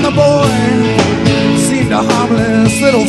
on the boy seemed a harmless little.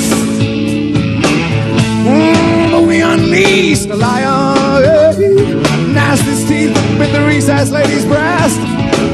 Mm, but we unleashed the lion. Yeah. Nasty teeth with the recessed lady's breast.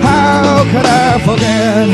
How could I forget?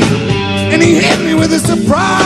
And he hit me with a surprise.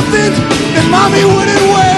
something that mommy wouldn't wear.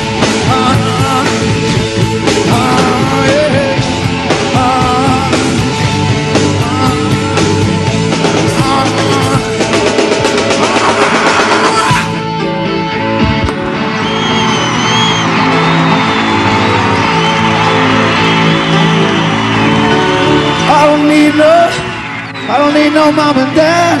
I don't need no mom and dad.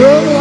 Oh.